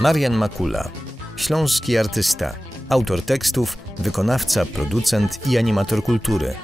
Marian Makula, śląski artysta, autor tekstów, wykonawca, producent i animator kultury,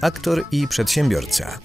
aktor i przedsiębiorca.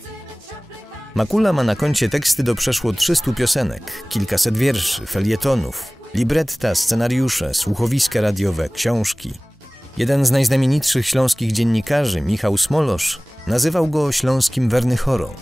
Makula ma na koncie teksty do przeszło 300 piosenek, kilkaset wierszy, felietonów, libretta, scenariusze, słuchowiska radiowe, książki. Jeden z najznamienitszych śląskich dziennikarzy, Michał Smolosz, nazywał go śląskim Wernychorą.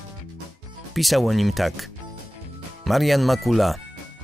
Pisał o nim tak. Marian Makula,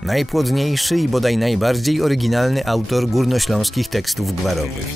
najpłodniejszy i bodaj najbardziej oryginalny autor górnośląskich tekstów gwarowych.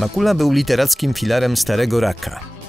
Makula był literackim filarem Starego Raka.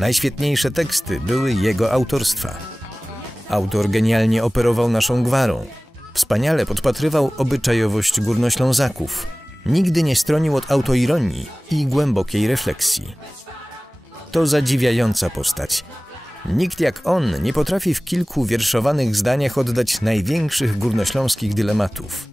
Najświetniejsze teksty były jego autorstwa. Autor genialnie operował naszą gwarą. Wspaniale podpatrywał obyczajowość górnoślązaków. Nigdy nie stronił od autoironii i głębokiej refleksji. To zadziwiająca postać. Nikt jak on nie potrafi w kilku wierszowanych zdaniach oddać największych górnośląskich dylematów.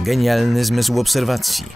Genialny zmysł obserwacji,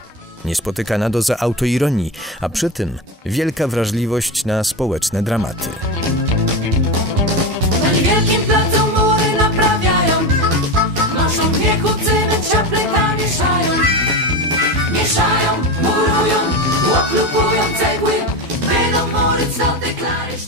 niespotykana doza autoironii, a przy tym wielka wrażliwość na społeczne dramaty.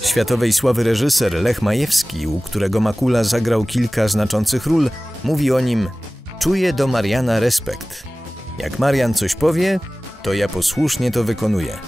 Światowej sławy reżyser Lech Majewski, u którego Makula zagrał kilka znaczących ról, mówi o nim: Czuję do Mariana respekt. Jak Marian coś powie, to ja posłusznie to wykonuję.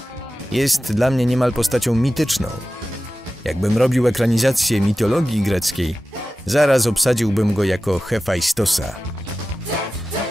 Jest dla mnie niemal postacią mityczną. Jakbym robił ekranizację mitologii greckiej, zaraz obsadziłbym go jako Hefajstosa.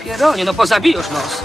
Pieronie, no pozabijesz nos.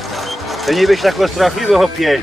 To nie być tak strachliwy, chłopie.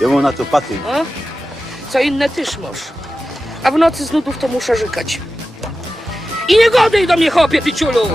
Ja mam na to paty. A? Co inne tyż moż. A w nocy z nudów to muszę żykać. I nie godaj do mnie, chłopie, ty ciulu!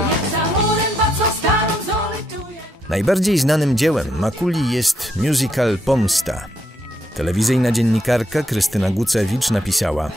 Najbardziej znanym dziełem Makuli jest musical Pomsta. Telewizyjna dziennikarka Krystyna Gucewicz napisała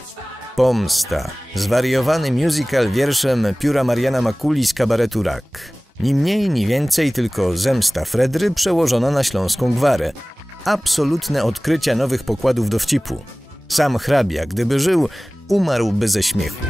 Pomsta. Zwariowany musical wierszem pióra Mariana Makuli z kabaretu Rak. Ni mniej, ni więcej, tylko zemsta Fredry przełożona na śląską gwarę. Absolutne odkrycia nowych pokładów dowcipu. Sam hrabia, gdyby żył, umarłby ze śmiechu.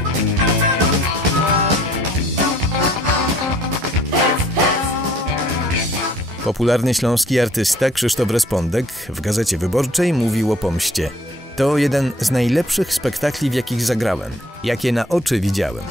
Popularny śląski artysta Krzysztof Respondek w Gazecie Wyborczej mówił o pomście. To jeden z najlepszych spektakli, w jakich zagrałem, jakie na oczy widziałem.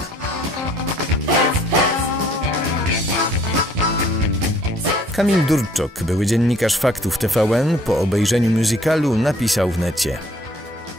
Kamil Durczok, były dziennikarz faktów TVN, po obejrzeniu musicalu napisał w necie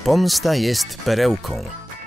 Pomsta jest perełką,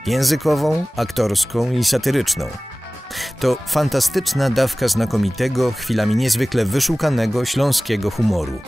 językową, aktorską i satyryczną. To fantastyczna dawka znakomitego, chwilami niezwykle wyszukanego śląskiego humoru.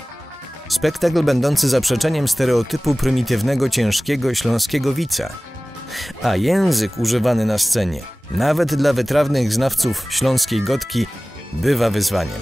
Spektakl będący zaprzeczeniem stereotypu prymitywnego, ciężkiego śląskiego wica. A język używany na scenie, nawet dla wytrawnych znawców śląskiej gotki, bywa wyzwaniem.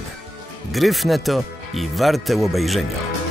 Gryfne to i warte obejrzenia.